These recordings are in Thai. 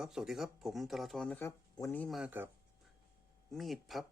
ครับ สวัสดีครับ ผมตราธรนะครับ วันนี้มากับมีดพับ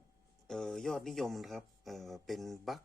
เอ่อยอดนิยมนะครับเอ่อเป็นบัค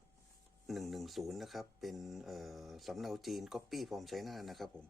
หนึ่งหนึ่งศูนย์นะครับ เป็นเอ่อสำเนาจีนก๊อปปี้ฟอร์มไชน่านะครับผม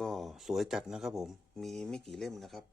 ก็สวยจัดนะครับผม มีไม่กี่เล่มนะครับ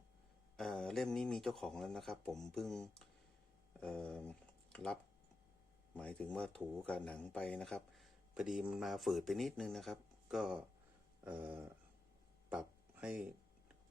เอ่อเล่มนี้มีเจ้าของแล้วนะครับ ผมเพิ่งเอ่อรับ หมายถึงว่าถูกับหนังไปนะครับพอดีมันมาฝืดไปนิดนึงนะครับ ก็เอ่อปรับให้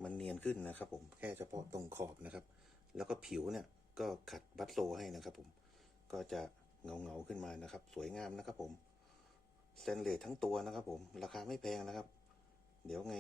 มันเนียนขึ้นนะครับ ผมแค่เฉพาะตรงขอบนะครับ แล้วก็ผิวเนี่ยก็ขัดบัตโซให้นะครับ ผมก็จะเงาเงาขึ้นมานะครับ สวยงามนะครับ ผมเซนเลสทั้งตัวนะครับ ผมราคาไม่แพงนะครับ เดี๋ยวไง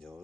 เดี๋ยว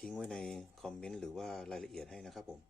ทิ้งไว้ในคอมเมนต์หรือว่ารายละเอียดให้นะครับ ผม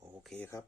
โอเคครับ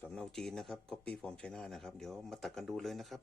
สำเนาจีนนะครับ Copy from China นะครับ เดี๋ยวมาตัดกันดูเลยนะครับ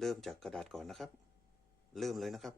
เริ่มจากกระดาษก่อนนะครับ เริ่มเลยนะครับ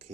เค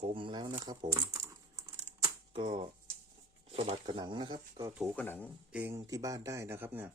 คมแล้วนะครับผม ก็สะบัดกระหนังนะครับ ก็ถูกระหนังเองที่บ้านได้นะครับ เนี่ย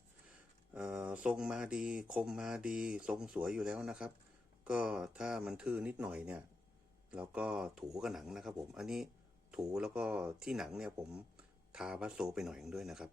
ทรงมาดีคมมาดีทรงสวยอยู่แล้วนะครับ ก็ถ้ามันทื่อนิดหน่อยเนี่ยเราก็ถูกระหนังนะครับ ผม อันนี้ถูแล้วก็ที่หนังเนี่ยผมทาบัสโซไปหน่อยหนึ่งด้วยนะครับ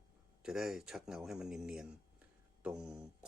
จะได้ชักเงาให้มันเนียนๆตรง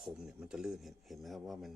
คมเนี่ยมันจะลื่นเห็นเห็นไหมครับว่ามัน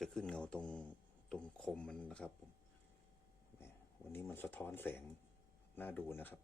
จะขึ้นเงาตรง ตรงคมมันนะครับผมวันนี้มันสะท้อนแสงน่าดูนะครับ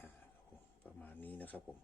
อ่าครับผมประมาณนี้นะครับผม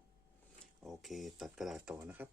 โอเค ตัดกระดาษต่อนะครับ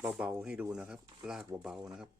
เบาๆให้ดูนะครับ ลากเบาๆนะครับ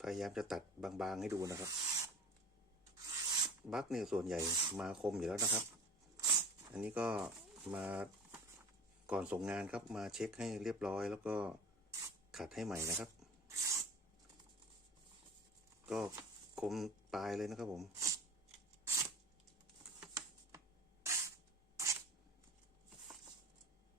พยายามจะตัดบางๆให้ดูนะครับ บักเนี่ยส่วนใหญ่มาคมอยู่แล้วนะครับ อันนี้ก็มาก่อนส่งงานครับ มาเช็คให้เรียบร้อยแล้วก็ขัดให้ใหม่นะครับ ก็คมปลายเลยนะครับผม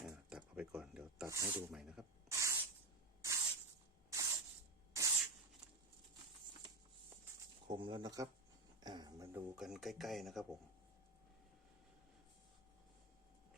อ่าตัดเอาไปก่อน เดี๋ยว ตัดให้ดูใหม่นะครับ คมแล้วนะครับ อ่า มาดูกันใกล้ ๆ นะครับผม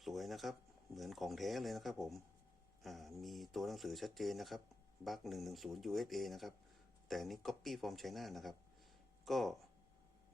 สวยนะครับ เหมือนของแท้เลยนะครับผม อ่า มีตัวหนังสือชัดเจนนะครับ บักหนึ่งหนึ่งศูนย์ USA นะครับ แต่นี่ Copy from China นะครับ ก็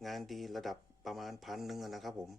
งานดีระดับประมาณพันหนึ่งนะครับผม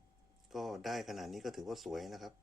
ก็ได้ขนาดนี้ก็ถือว่าสวยนะครับ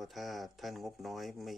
ก็ถ้าท่านงบน้อยไม่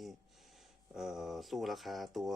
สู้ราคาตัว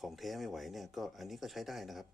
ของแท้ไม่ไหวเนี่ย ก็อันนี้ก็ใช้ได้นะครับ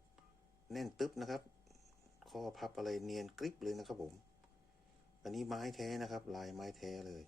แน่นตึ๊บนะครับ ข้อพับอะไรเนียนกริบเลยนะครับผม อันนี้ไม้แท้นะครับ ลายไม้แท้เลย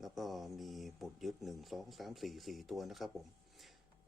แล้วก็มีหมุดยึดหนึ่งสองสามสี่สี่ตัวนะครับผม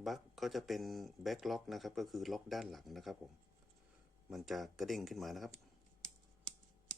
บัคก็จะเป็นแบ็กล็อกนะครับ ก็คือล็อกด้านหลังนะครับผม มันจะกระเด้งขึ้นมานะครับ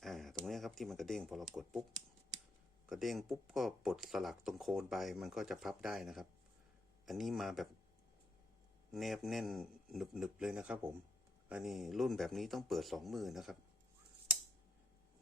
อ่า ตรงนี้ครับที่มันกระเด้งพอเรากดปุ๊บ ระเด้งปุ๊บก็ปลดสลักตรงโคนไปมันก็จะพับได้นะครับ อันนี้มาแบบแนบแน่นหนึบหนึบๆเลยนะครับ ผม อันนี้รุ่นแบบนี้ต้องเปิดสองมือนะครับ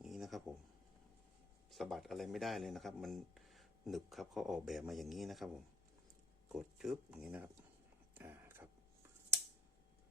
นี่นะครับ ผมสะบัดอะไรไม่ได้เลยนะครับ มันหนึบครับเขาออกแบบมาอย่างนี้นะครับ ผม กดจึ๊บอย่างนี้นะครับ อ่าครับ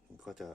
มันก็จะ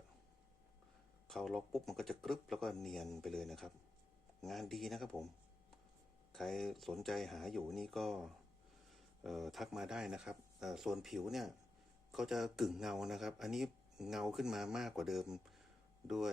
เข้าล็อกปุ๊บมันก็จะกรึบแล้วก็เนียนไปเลยนะครับ งานดีนะครับผม ใครสนใจหาอยู่นี่ก็ทักมาได้นะครับ ส่วนผิวเนี่ยเขาจะกึ่งเงานะครับ อันนี้เงาขึ้นมามากกว่าเดิมด้วย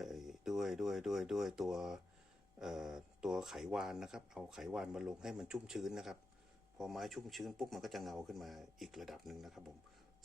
ด้วยด้วยด้วยด้วยตัวตัวไขวานนะครับ เอาไขวานมาลงให้มันชุ่มชื้นนะครับ พอไม้ชุ่มชื้นปุ๊บมันก็จะเงาขึ้นมาอีกระดับหนึ่งนะครับผม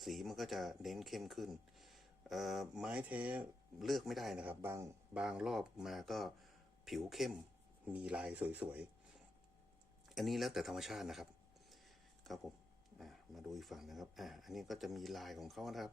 สีมันก็จะเน้นเข้มขึ้นไม้แท้เลือกไม่ได้นะครับ บางบางรอบมาก็ผิวเข้มมีลายสวยๆ อันนี้แล้วแต่ธรรมชาตินะครับ ครับผมมาดูอีกฝั่งนะครับ อ่า อันนี้ก็จะมีลายของเขานะครับ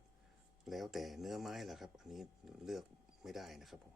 แล้วแต่เนื้อไม้แหละครับ อันนี้เลือกไม่ได้นะครับผม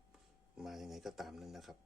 มายังไงก็ตามนั้นนะครับ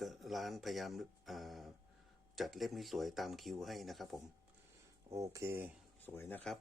ก็ร้านพยายามอ่าจัดเล่มนี้สวยตามคิวให้นะครับ ผม โอเค สวยนะครับ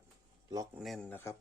ล็อกแน่นนะครับ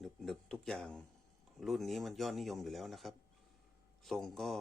หนึบหนึบทุกอย่าง รุ่นนี้มันยอดนิยมอยู่แล้วนะครับ ทรงก็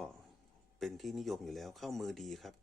เป็นที่นิยมอยู่แล้ว เข้ามือดีครับ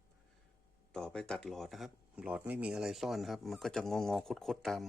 ต่อไปตัดหลอดนะครับ หลอดไม่มีอะไรซ่อนครับ มันก็จะงองอคดๆตาม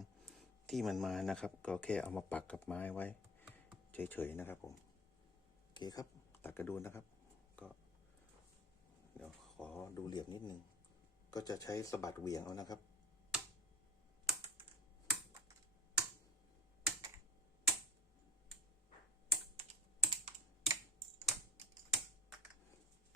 ที่มันมานะครับ ก็แค่เอามาปักกับไม้ไว้ เฉยๆนะครับผมโอเคครับ ตัดกระดูนนะครับ ก็ เดี๋ยวขอดูเหลี่ยมนิดนึง ก็จะใช้สะบัดเหวี่ยงเอานะครับ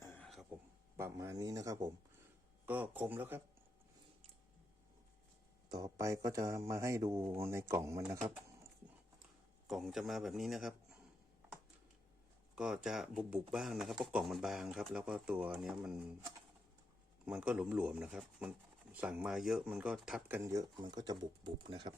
อ่าครับผมประมาณนี้นะครับผม ก็คมแล้วครับ ต่อไปก็จะมาให้ดูในกล่องมันนะครับ กล่องจะมาแบบนี้นะครับ ก็จะบุบๆบ้างนะครับเพราะกล่องมันบางครับ แล้วก็ตัวเนี้ยมันมันก็หลวมๆนะครับ มันสั่งมาเยอะมันก็ทับกันเยอะ มันก็จะบุบๆนะครับ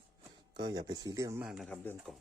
ก็อย่าไปซีเรียสมากนะครับ เรื่องกล่อง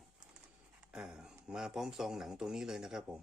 อ่า มาพร้อมซองหนังตัวนี้เลยนะครับผม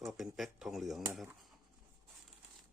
ก็เป็นแป๊กทองเหลืองนะครับ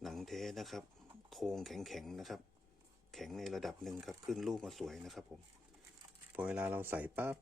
หนังเทนะครับ โครงแข็งๆนะครับ แข็งในระดับหนึ่งครับขึ้นรูปมาสวยนะครับ ผม พอเวลาเราใส่ปั๊บ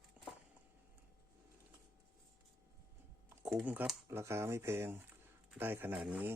คุ้มครับ ราคาไม่แพงได้ขนาดนี้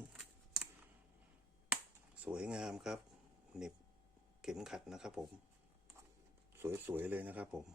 สวยงามครับเหน็บเข็มขัดนะครับ ผม สวยๆเลยนะครับ ผม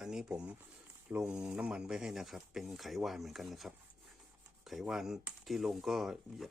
อันนี้ผมลงน้ำมันไว้ให้นะครับ เป็นไขวานเหมือนกันนะครับ ไขวานที่ลงก็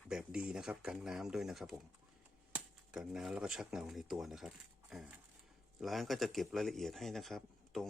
แบบดีนะครับ กันน้ำด้วยนะครับผม กันน้ำแล้วก็ชักเงาในตัวนะครับอ่าร้านก็จะเก็บรายละเอียดให้นะครับ ตรง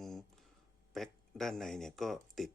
แบ็กด้านในเนี่ยก็ติด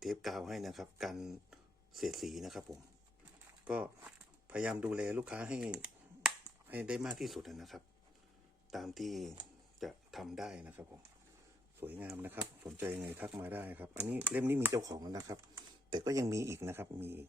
เทปกาวให้นะครับ กันเสียดสีนะครับผม ก็พยายามดูแลลูกค้าให้ให้ได้มากที่สุดนะครับ ตามที่จะทำได้นะครับผมสวยงามนะครับ สนใจยังไงทักมาได้ครับ อันนี้เล่มนี้มีเจ้าของแล้วนะครับ แต่ก็ยังมีอีกนะครับมีอีก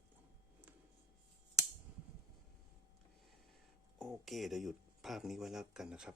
โอเคเดี๋ยวหยุดภาพนี้ไว้แล้วกันนะครับ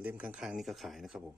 เล่มข้างๆ นี่ก็ขายนะครับผม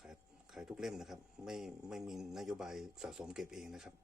ขายขายทุกเล่มนะครับ ไม่ไม่มีนโยบายสะสมเก็บเองนะครับ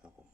ครับผม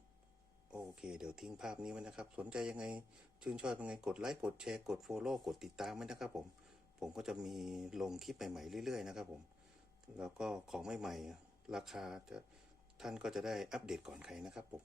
โอเค เดี๋ยวทิ้งภาพนี้ไว้นะครับ สนใจยังไง ชื่นชอบยังไงกดไลค์กดแชร์กด Follow กดติดตามไว้นะครับ ผม ผมก็จะมีลงคลิปใหม่ๆเรื่อยๆนะครับ ผม แล้วก็ของใหม่ๆราคาจะท่านก็จะได้อัปเดตก่อนใครนะครับ ผม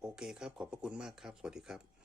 โอเคครับ ขอบพระคุณมากครับ สวัสดีครับ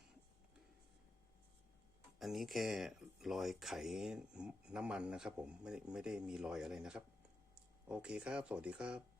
อันนี้แค่รอยไขน้ำมันนะครับผมไม่ไม่ได้มีรอยอะไรนะครับ โอเคครับ สวัสดีครับ